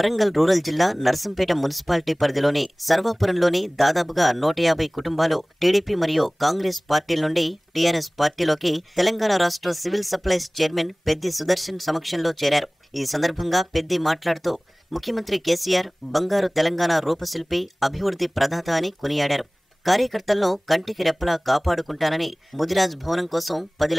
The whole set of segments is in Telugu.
వరంగల్ రూరల్ జిల్లా నర్సంపేట మున్సిపాలిటీ పరిధిలోని సర్వాపురంలోని దాదాపుగా నూట యాభై కుటుంబాలు టీడీపీ మరియు కాంగ్రెస్ పార్టీల నుండి టీఆర్ఎస్ పార్టీలోకి తెలంగాణ రాష్ట్ర civil supplies chairman Peddi Sudarshan సమక్షంలో చేరారు. ఈ సందర్భంగా పెద్ది మాట్లాడుతూ ముఖ్యమంత్రి కేసీఆర్ బంగారు తెలంగాణ రూపశిల్పి అభివృద్ధి ప్రదాత అని కొనియాడారు. కార్యకర్తలను కంటికి రెప్పలా కాపాడుకుంటానని ముదిరాజ్ భవనం కోసం పది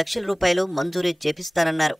లక్షల రూపాయలు మంజూరీ చేపిస్తానన్నారు.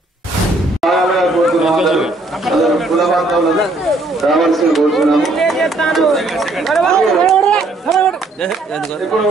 బాగా కోరుతున్నాము అందరూ అందరూ కుల వర్గాలను రావాల్సింది కోరుతున్నాము ఇప్పుడు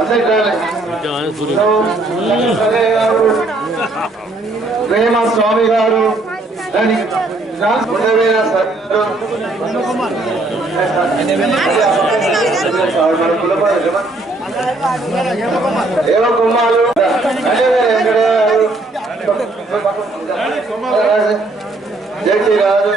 అసలు ప్రేమ స్వామి గారు దానికి ఉండవేనా సార్ గారు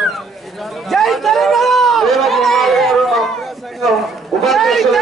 ఉపాధ్యక్షులు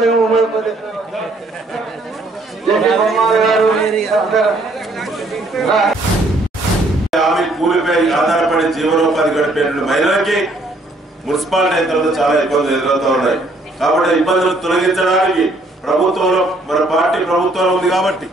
సంఘం ఉపాధ్యక్షులు. గారు. ఆమె కూలిపై ఆధారపడి జీవనోపాధి గడిపేటువంటి మహిళలకి మున్సిపాలిటీ అయిన తర్వాత చాలా ఇబ్బందులు ఎదురవుతూ ఉన్నాయి. కాబట్టి ఇబ్బందులు తొలగించడానికి ప్రభుత్వంలో మన పార్టీ ప్రభుత్వంలో ఉంది కాబట్టి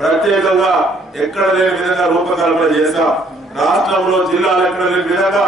ప్రత్యేకంగా ఎక్కడ లేని విధంగా రూపకల్పన చేశాం. రాష్ట్రంలో జిల్లాలు ఎక్కడ లేని విధంగా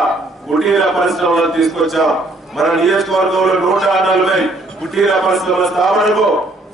కుటీర పరిశ్రమలను తీసుకొచ్చాం. మన నియోజకవర్గంలో నూట నలభై కుటీర పరిశ్రమల స్థాపనకు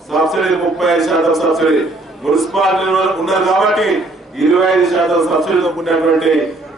సబ్సిడీ ముప్పై ఐదు శాతం సబ్సిడీ. మున్సిపాలిటీలో ఉన్నారు కాబట్టి ఇరవై ఐదు శాతం సబ్సిడీతో కూడినటువంటి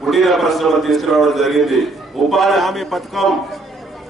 కుటీర పరిశ్రమలు తీసుకురావడం జరిగింది. ఉపాధి హామీ పథకం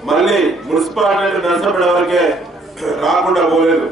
మళ్ళీ మున్సిపాలిటీ నష్టపడే వరకే రాకుండా పోలేదు.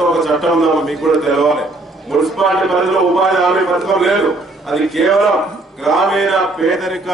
ఒక చట్టం ఉందా? మీకు కూడా తెలవాలి. మున్సిపాలిటీ పరిధిలో ఉపాధి హామీ పథకం లేదు. అది కేవలం గ్రామీణ పేదరిక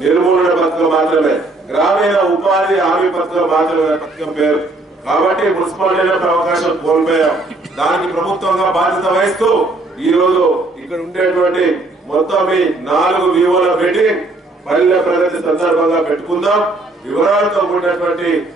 నిర్మూలన పథకం మాత్రమే. గ్రామీణ ఉపాధి హామీ పథకం మాత్రమే పథకం పేరు. కాబట్టి మున్సిపాలిటీలో అవకాశం కోల్పోయాం. దానికి ప్రభుత్వంగా బాధ్యత వహిస్తూ ఈ రోజు ఇక్కడ ఉండేటువంటి మొత్తం ఈ నాలుగు వివోల మీటింగ్ పల్లె ప్రగతి సందర్భంగా పెట్టుకుందాం. వివరాలతో కూడినటువంటి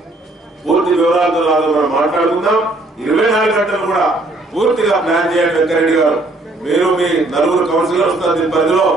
పూర్తి వివరాలతో మనం మాట్లాడుకుందాం. ఇరవై నాలుగు గంటలు కూడా పూర్తిగా ప్లాన్ చేయండి వెంకరెడ్డి గారు. మీరు మీ నలుగురు కౌన్సిలర్ వస్తారు దీని పరిధిలో.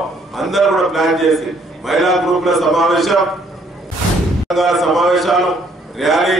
అందరూ కూడా ప్లాన్ చేసి మహిళా గ్రూపుల సమావేశం సమావేశాలు ర్యాలీ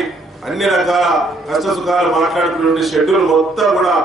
అన్ని రకాల కష్ట సుఖాలు మాట్లాడుకునే షెడ్యూల్ మొత్తం కూడా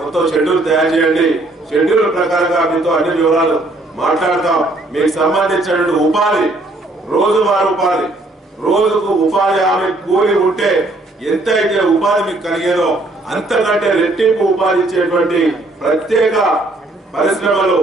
మొత్తం షెడ్యూల్ తయారు చేయండి. షెడ్యూల్ ప్రకారంగా మీతో అన్ని వివరాలు మాట్లాడతాం. మీకు సంబంధించినటువంటి ఉపాధి రోజువారి ఉపాధి రోజుకు ఉపాధి హామీ కూలి ఉంటే ఎంత అయితే ఉపాధి మీకు కలిగేదో అంతకంటే రెట్టింపు ఉపాధి ఇచ్చేటువంటి ప్రత్యేక పరిశ్రమలు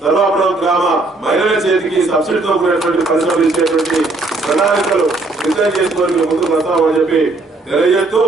సర్వాపురం గ్రామ మహిళల చేతికి సబ్సిడీతో కూడినటువంటి పరిశ్రమలు ఇచ్చేటువంటి ప్రణాళికలు సిద్ధం చేసుకొని ముందుకు వస్తామని చెప్పి తెలియజేస్తూ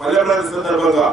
పర్యావరణ సందర్భంగా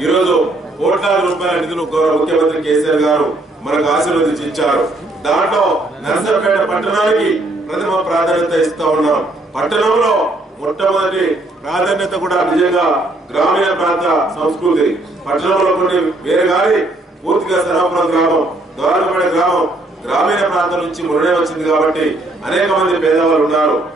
ఈరోజు కోట్లాది రూపాయల నిధులు గౌరవ ముఖ్యమంత్రి కేసీఆర్ గారు మనకు ఆశీర్వదించి ఇచ్చారు దాంట్లో నర్సంపేట పట్టణానికి ప్రథమ ప్రాధాన్యత ఇస్తా ఉన్నాం. పట్టణంలో మొట్టమొదటి ప్రాధాన్యత కూడా నిజంగా గ్రామీణ ప్రాంత సంస్కృతి. పట్టణంలో కొన్ని వేరే కానీ పూర్తిగా సరాపురం గ్రామం ద్వారకపేట గ్రామం గ్రామీణ ప్రాంతం నుంచి మురడే వచ్చింది కాబట్టి అనేక మంది పేదవాళ్ళు ఉన్నారు.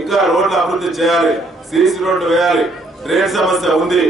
ఇంకా రోడ్లు అభివృద్ధి చేయాలి సీసీ రోడ్లు వేయాలి డ్రైన్ సమస్య ఉంది.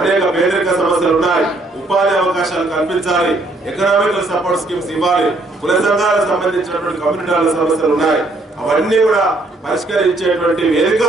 అనేక పేదరిక సమస్యలు ఉన్నాయి. ఉపాధి అవకాశాలు కల్పించాలి ఎకనామికల్ సపోర్ట్ స్కీమ్స్ ఇవ్వాలి. కుల సంఘాలకు సంబంధించినటువంటి కమ్యూనిటీల సమస్యలు ఉన్నాయి. అవన్నీ కూడా పరిష్కరించేటువంటి వేదిక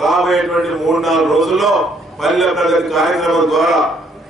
రాబోయేటువంటి మూడు నాలుగు రోజుల్లో పల్లె ప్రగతి కార్యక్రమం ద్వారా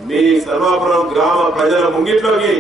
మీ సర్వాపురం గ్రామ ప్రజల ముంగిట్లోకి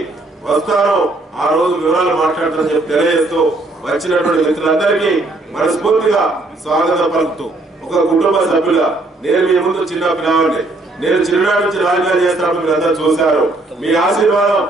వస్తాను. ఆ రోజు వివరాలు మాట్లాడటం చెప్పి తెలియజేస్తూ వచ్చినటువంటి మిత్రులందరికీ మనస్ఫూర్తిగా స్వాగతం పలుకుతూ ఒక కుటుంబ సభ్యులుగా నేను మీ ముందు చిన్న పిల్లవాడిని నేను చిన్ననాటి నుంచి రాజకీయాలు చేస్తాను మీరు అందరూ చూశారు. మీ ఆశీర్వాదం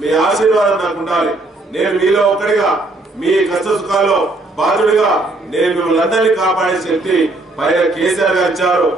మీ ఆశీర్వాదం నాకు ఉండాలి. నేను మీలో ఒక్కడిగా మీ కష్ట సుఖాల్లో బాధ్యుడిగా నేను మిమ్మల్ని అందరినీ కాపాడే శక్తి పైన కేసీఆర్ గారు ఇచ్చారు.